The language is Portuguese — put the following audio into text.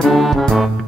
Música